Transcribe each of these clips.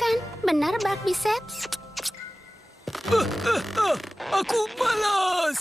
menyenangkan. Benar, Bark Biceps? Aku malas.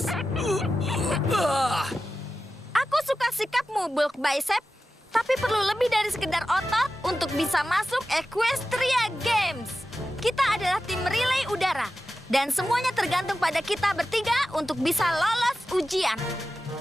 Aku suka sikapmu, Bulk Bicep. Tapi perlu lebih dari sekedar otot untuk bisa masuk Equestria Games. Kita adalah tim relay udara. Dan semuanya tergantung pada kita bertiga untuk bisa lolos ujian.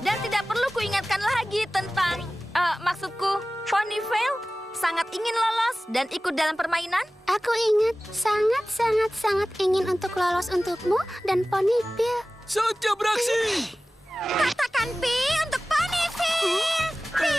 Dan tidak perlu kuingatkan lagi tentang... eh, maksudku, Ponyville sangat ingin lolos dan ikut dalam permainan. Aku ingat, sangat, sangat, sangat ingin untuk lolos untukmu dan Ponyville. Saja beraksi. Katakan Pi untuk Ponyville! Pi,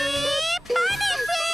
Ponyville!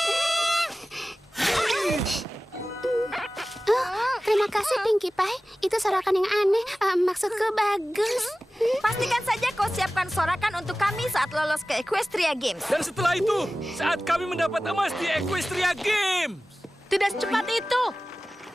Oh, terima kasih Pinkie Pie. Itu sorakan yang aneh. Eh, maksudku bagus. Pastikan saja kau siapkan sorakan untuk kami saat lolos ke Equestria Games. Dan setelah itu, saat kami mendapat emas di Equestria Games. Tidak secepat itu.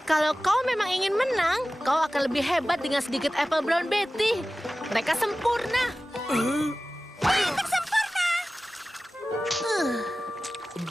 Kalau kau memang ingin menang, kau akan lebih hebat dengan sedikit apple brown Betty. Mereka sempurna.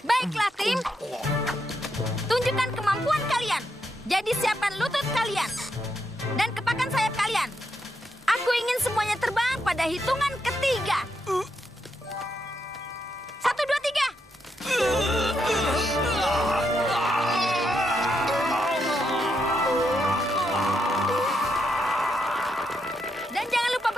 Baiklah tim, tunjukkan kemampuan kalian. Jadi siapkan lutut kalian dan kepakan sayap kalian. Aku ingin semuanya terbang pada hitungan ketiga. Satu,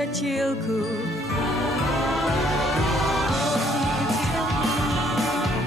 kecilku.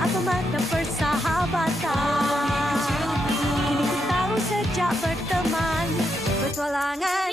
Apa makna persahabatan? Kini ku tahu sejak berteman, petualangan,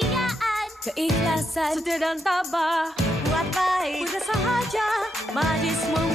keikhlasan, setia dan tabah, buat baik, mudah sahaja, majlis membuat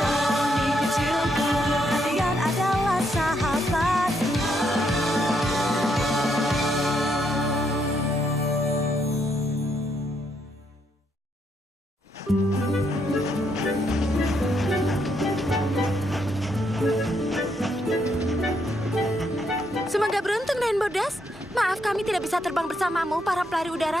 kami tidak bisa terbang bersamamu, para pelari udara.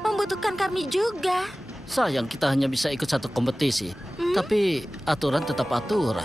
Membutuhkan kami juga. Sayang kita hanya bisa ikut satu kompetisi. Tapi aturan tetap aturan.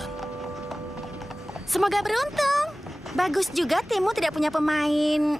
Semoga beruntung. Bagus juga timmu tidak punya pemain...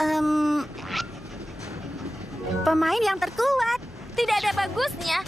em, pemain yang terkuat. Tidak ada bagusnya.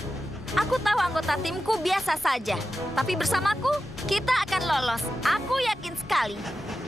Aku tahu anggota timku biasa saja. Tapi bersamaku, kita akan lolos. Aku yakin sekali.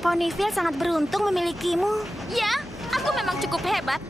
Ponyville sangat beruntung memilikimu. Ya, aku memang cukup hebat.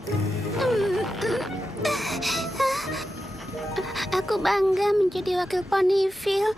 Aku bangga menjadi wakil Ponyville.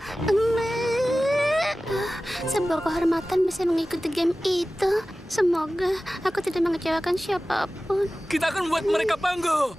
Sebuah kehormatan bisa mengikuti game itu. Semoga aku tidak mengecewakan siapa pun. Kita akan membuat mereka bangga.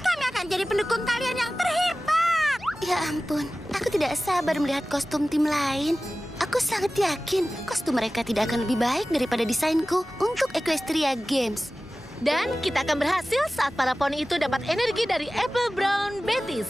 Kami akan jadi pendukung kalian yang terhebat. Ya ampun, aku tidak sabar melihat kostum tim lain. Aku sangat yakin kostum mereka tidak akan lebih baik daripada desainku untuk Equestria Games. Dan kita akan berhasil saat para poni itu dapat energi dari apple brown Betis.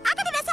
Aku tidak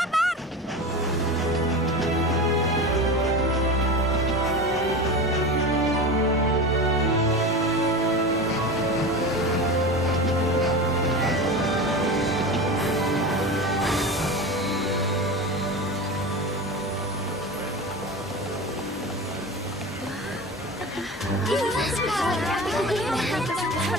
Itu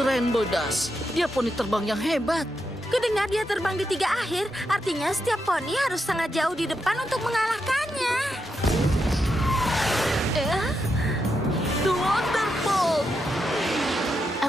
Rainbow Dash. Dia poni terbang yang hebat. Kudengar dia terbang di tiga akhir, artinya setiap poni harus sangat jauh di depan untuk mengalahkannya.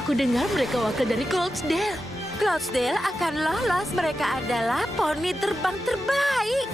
Aku dengar mereka wakil dari Cloudsdale. Cloudsdale akan lolos. Mereka adalah poni terbang terbaik.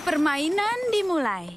Permainan dimulai.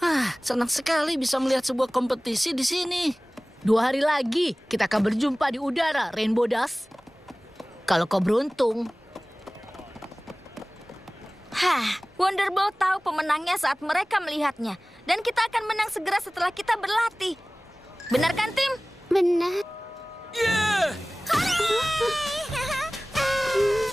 Ah, senang sekali bisa melihat sebuah kompetisi di sini. Dua hari lagi kita akan berjumpa di udara, Rainbow Dash. Kalau kau beruntung. Hah, Wonderbolt tahu pemenangnya saat mereka melihatnya. Dan kita akan menang segera setelah kita berlatih. Benar kan, tim? Benar. Yeah!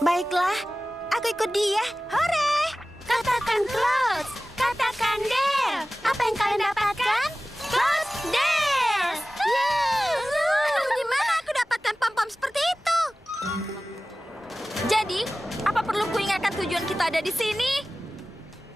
Baiklah, aku ikut dia. Hore! Katakan close. Katakan. Apa yang kalian dapatkan? Close Dance! Di mana aku dapatkan pom-pom seperti itu? Jadi, apa perlu kuingatkan tujuan kita ada di sini?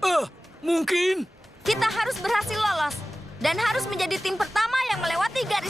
Ah, mungkin. Kita harus berhasil lolos dan harus menjadi tim pertama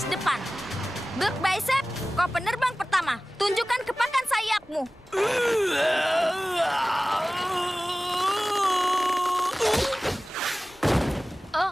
depan. Berk Bicep, kau penerbang pertama. Tunjukkan kepakan sayapmu. Oh.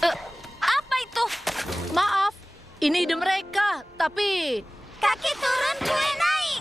Eh, apa itu? Maaf, ini ide mereka, tapi Kaki turun, kue naik.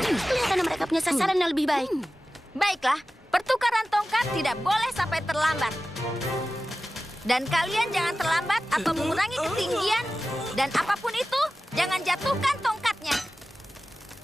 Kelihatan mereka punya sasaran yang lebih baik. Baiklah, pertukaran tongkat tidak boleh sampai terlambat. Dan kalian jangan terlambat atau mengurangi ketinggian. Dan apa pun itu, jangan jatuhkan tongkatnya.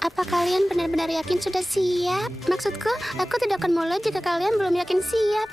Apa kalian benar-benar yakin sudah siap? Maksudku, aku tidak akan mulai jika kalian belum yakin siap.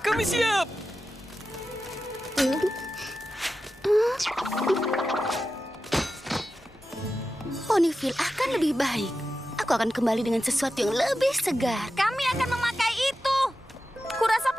Kami siap. Ponyville akan lebih baik. Aku akan kembali dengan sesuatu yang lebih segar. Kami akan memakai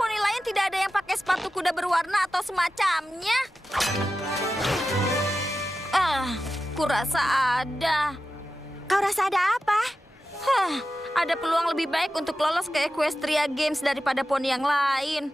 poni lain tidak ada yang pakai sepatu kuda berwarna atau semacamnya. Ah, kurasa ada. Kau rasa ada apa? Hah, ada peluang lebih baik untuk lolos ke Equestria Games daripada poni yang lain.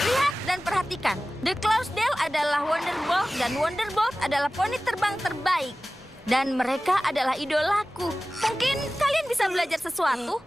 Lihat dan perhatikan. The Cloudesdale adalah Wonderbolt dan Wonderbolt adalah poni terbang terbaik. Dan mereka adalah idolaku. Mungkin kalian bisa belajar sesuatu?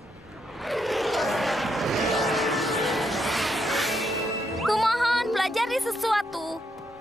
Kumohon pelajari sesuatu.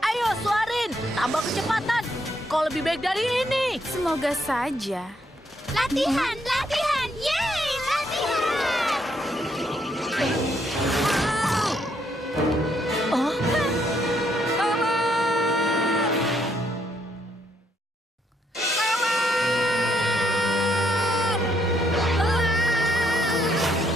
ayo suarin, tambah kecepatan. Kau lebih baik dari ini. Semoga saja. Latihan, latihan, yeay,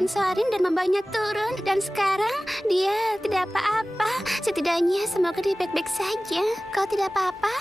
menyelamatkan Soarin dan membawanya turun. Dan sekarang dia tidak apa-apa. Setidaknya semoga dia baik-baik saja. Kau tidak apa-apa?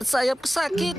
Sayap sakit.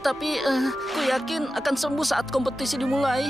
Tapi eh, ku yakin akan sembuh saat kompetisi dimulai.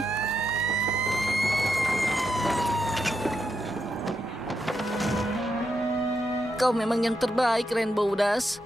Kau memang yang terbaik, Rainbow Dash.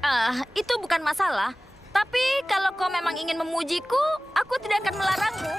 Ah, itu bukan masalah. Tapi kalau kau memang ingin memujiku, aku tidak akan melarangmu.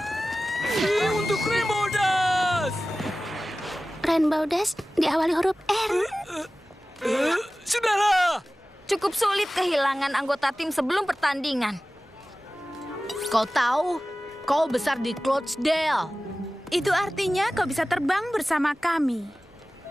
Ini untuk Rainbow Dash. Rainbow Dash diawali huruf R. Eh, sudahlah. Cukup sulit kehilangan anggota tim sebelum pertandingan. Kau tahu, kau besar di Cloudsdale. Itu artinya kau bisa terbang bersama kami.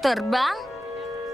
Terbang?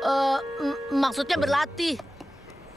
Eh, m- maksudnya berlatih.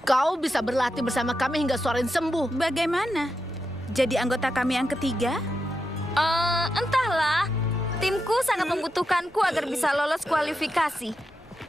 Kau bisa berlatih bersama kami hingga Suarin sembuh. Bagaimana? Jadi anggota kami yang ketiga? Eh, entahlah. Timku sangat membutuhkanku agar bisa lolos kualifikasi.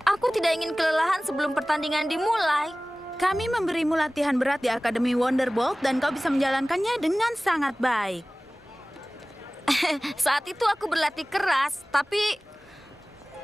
Aku tidak ingin kelelahan sebelum pertandingan dimulai. Kami memberimu latihan berat di Akademi Wonderbolt dan kau bisa menjalankannya dengan sangat baik. Saat itu aku berlatih keras, tapi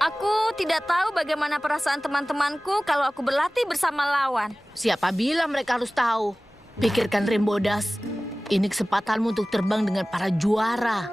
aku tidak tahu bagaimana perasaan teman-temanku kalau aku berlatih bersama lawan. Siapa bilang mereka harus tahu? Pikirkan Rainbow Dash. Ini kesempatanmu untuk terbang dengan para juara.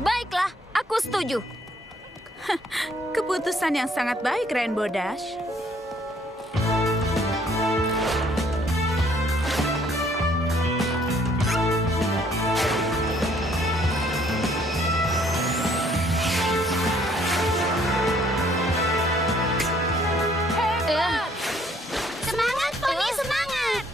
Baiklah, aku setuju. Keputusan yang sangat baik, Rainbow Dash.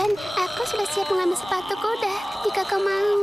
Dan aku sudah siap mengambil sepatu kuda jika kau mau.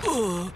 Dan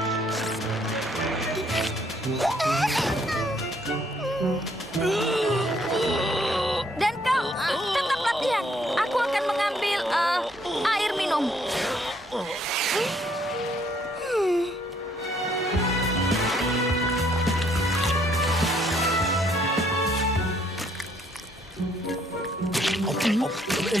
哦，嘿，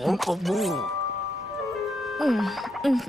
我可不。嗯。嗯。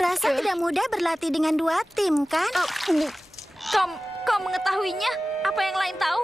Aku rasa tidak mudah berlatih dengan dua tim, kan? Kau, kau mengetahuinya? Apa yang lain tahu?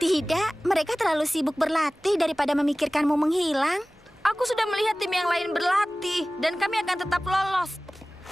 Tidak, mereka terlalu sibuk berlatih daripada memikirkanmu menghilang. Aku sudah melihat tim yang lain berlatih, dan kami akan tetap lolos.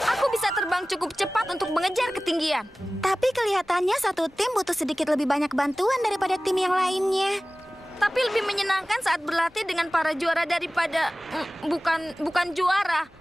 Aku bisa terbang cukup cepat untuk mengejar ketinggian. Tapi kelihatannya satu tim butuh sedikit lebih banyak bantuan daripada tim yang lainnya. Tapi lebih menyenangkan saat berlatih dengan para juara daripada mm, bukan bukan juara.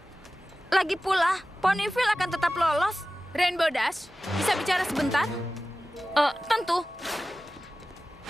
Lagi pula, Ponyville akan tetap lolos. Rainbow Dash, bisa bicara sebentar? Eh, tentu.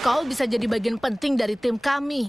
Kau bisa jadi bagian penting dari tim kami.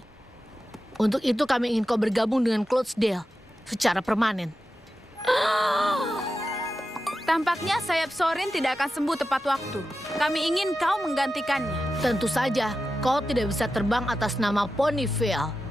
Untuk itu kami ingin kau bergabung dengan Cloudsdale secara permanen. Tampaknya sayap Sorin tidak akan sembuh tepat waktu. Kami ingin kau menggantikannya. Tentu saja, kau tidak bisa terbang atas nama Ponyville.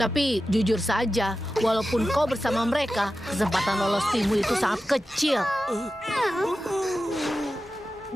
Tapi jujur saja, walaupun kau bersama mereka, kesempatan lolos timmu itu sangat kecil.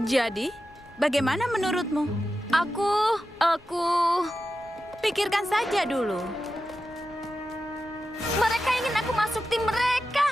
Jadi, bagaimana menurutmu? Aku, aku... Pikirkan saja dulu. Mereka ingin aku masuk tim mereka.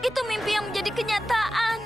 Itu mimpi yang menjadi kenyataan.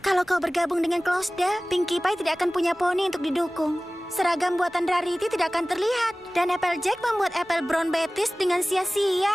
Kalau kau bergabung dengan Clousda, Pinkie Pie tidak akan punya poni untuk didukung. Seragam buatan Rarity tidak akan terlihat. Dan Applejack membuat Apple Brown Betis dengan sia-sia.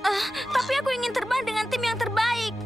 Ah, tapi aku ingin terbang dengan tim yang terbaik.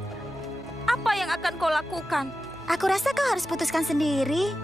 Apa yang akan kau lakukan? Aku rasa kau harus putuskan sendiri.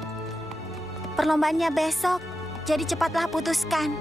Perlombaannya besok, jadi cepatlah putuskan.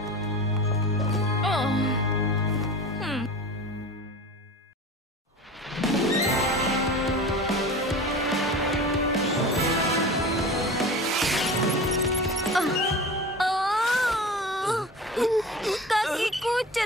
Oh.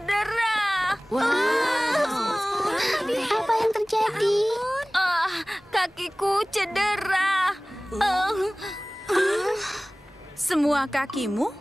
Cedera. Apa yang terjadi? Ah, kakiku cedera. Ah, Semua kakimu?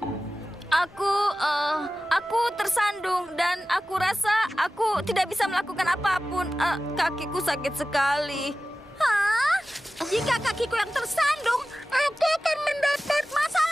aku, eh, aku tersandung dan aku rasa aku tidak bisa melakukan apa pun. Eh, kakiku sakit sekali. Hah? Jika kakiku yang tersandung, aku akan mendapat masalah.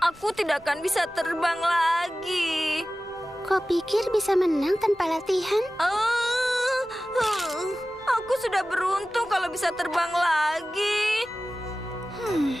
Aku tidak akan bisa terbang lagi. Kau pikir bisa menang tanpa latihan? Ah, aku sudah beruntung kalau bisa terbang lagi. Hmm.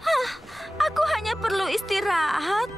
Hah, aku hanya perlu istirahat.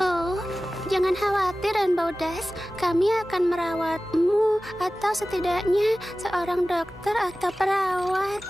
Oh, jangan khawatir Rainbow Dash. Kami akan merawatmu atau setidaknya seorang dokter atau perawat.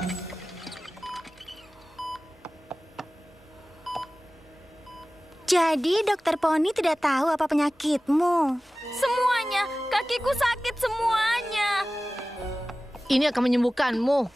Jadi dokter Poni tidak tahu apa penyakitmu. Semuanya, kakiku sakit semuanya. Ini akan menyembuhkanmu.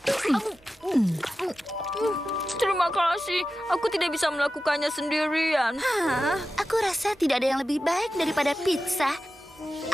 Terima kasih, aku tidak bisa melakukannya sendirian. Hah, aku rasa tidak ada yang lebih baik daripada pizza.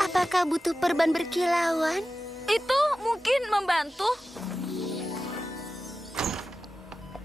Apakah butuh perban berkilauan? Itu mungkin membantu.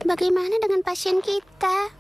Bagaimana dengan pasien kita?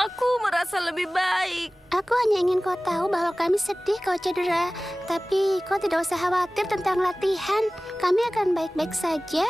Aku merasa lebih baik. Aku hanya ingin kau tahu bahwa kami sedih kau cedera. Tapi kau tidak usah khawatir tentang latihan. Kami akan baik-baik saja.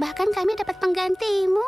Bahkan kami dapat penggantimu.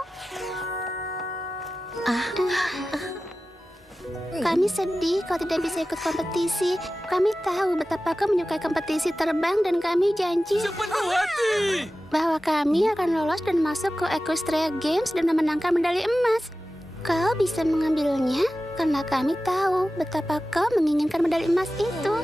Kami sedih kau tidak bisa ikut kompetisi. Kami tahu betapa kau menyukai kompetisi terbang dan kami janji Sepenuh hati. bahwa kami akan lolos dan masuk ke Equestria Games dan memenangkan medali emas. Kau bisa mengambilnya karena kami tahu betapa kau menginginkan medali emas itu.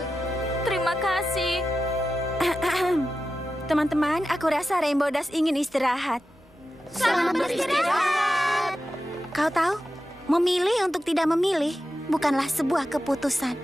Terima kasih. Teman-teman, aku rasa Rainbow Dash ingin istirahat. Selamat beristirahat. Kau tahu, memilih untuk tidak memilih bukanlah sebuah keputusan.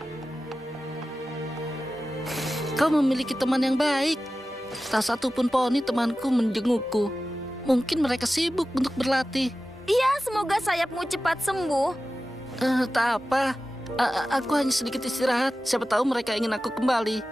Kau memiliki teman yang baik. Tak satu pun poni temanku menjengukku. Mungkin mereka sibuk untuk berlatih. Iya, semoga sayapmu cepat sembuh. Eh, tak apa. A- a- aku hanya sedikit istirahat. Siapa tahu mereka ingin aku kembali.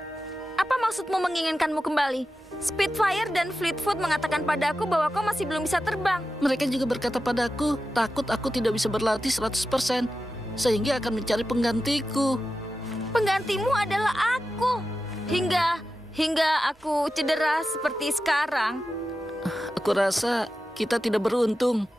Apa maksudmu menginginkanmu kembali? Spitfire dan Fleetfoot mengatakan padaku bahwa kau masih belum bisa terbang. Mereka juga berkata padaku, takut aku tidak bisa berlatih 100%, sehingga akan mencari penggantiku. Penggantimu adalah aku. Hingga hingga aku cedera seperti sekarang. Aku rasa kita tidak beruntung.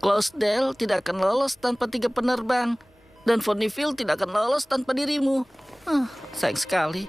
Closedale tidak akan lolos tanpa tiga penerbang. Dan Ponyville tidak akan lolos tanpa dirimu. Ah, sayang sekali.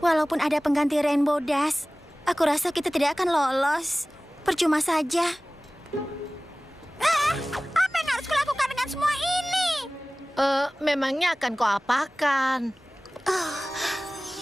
Walaupun ada pengganti Rainbow Dash, aku rasa kita tidak akan lolos. Percuma saja. Eh, memangnya akan kau apakan?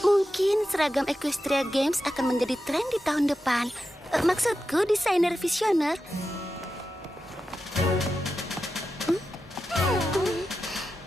Mungkin seragam Equestria Games akan menjadi tren di tahun depan. Eh, maksudku desainer visioner.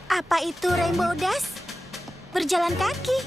Apa itu Rainbow Dash? Berjalan kaki.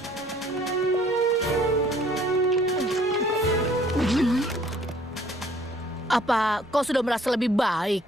Apa kau sudah merasa lebih baik?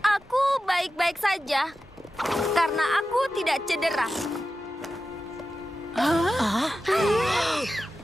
Aku baik-baik saja. Karena aku tidak cedera.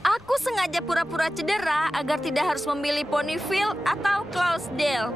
Aku sengaja pura-pura cedera agar tidak harus memilih Ponyville atau Cloudesdale.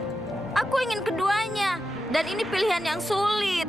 Aku ingin keduanya, dan ini pilihan yang sulit.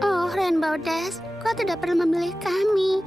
Oh, Rainbow Dash, kau tidak perlu memilih kami.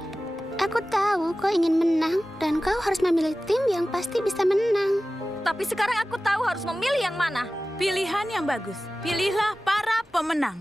Aku tahu kau ingin menang dan kau harus memilih tim yang pasti bisa menang. Tapi sekarang aku tahu harus memilih yang mana. Pilihan yang bagus. Pilihlah para pemenang.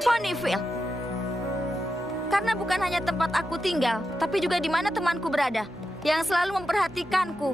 Ponyville. Karena bukan hanya tempat aku tinggal, tapi juga di mana temanku berada, yang selalu memperhatikanku.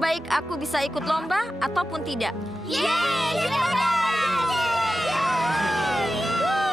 Baik aku bisa ikut lomba ataupun tidak.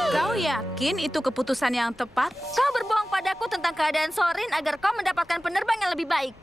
Kau yakin itu keputusan yang tepat? Kau berbohong padaku tentang keadaan Sorin agar kau mendapatkan penerbang yang lebih baik.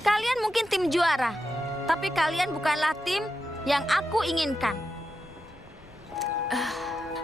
Kalian mungkin tim juara, tapi kalian bukanlah tim yang aku inginkan.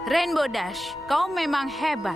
Rainbow Dash, kau memang hebat.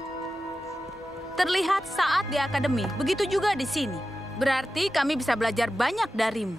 Terlihat saat di akademi, begitu juga di sini. Berarti kami bisa belajar banyak darimu.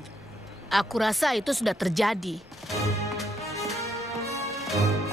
Aku rasa itu sudah terjadi.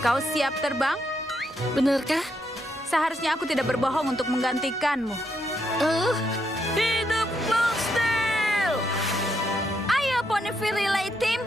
Kau siap terbang? Benarkah? Seharusnya aku tidak berbohong untuk menggantikanmu. Eh, hidup Cloudesdale! Ayo Ponyville Relay Team,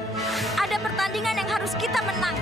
ada pertandingan yang harus kita menangkan.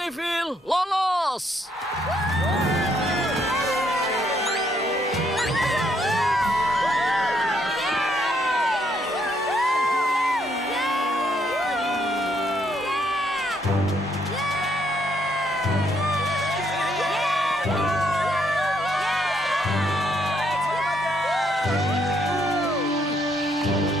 Equestria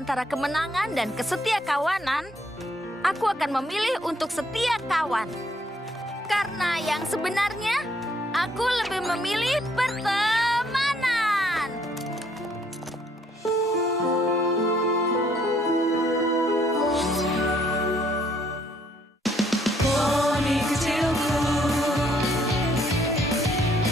antara kemenangan dan kesetia kawanan, aku akan memilih untuk setia kawan. Karena yang sebenarnya, aku lebih memilih pertempuran.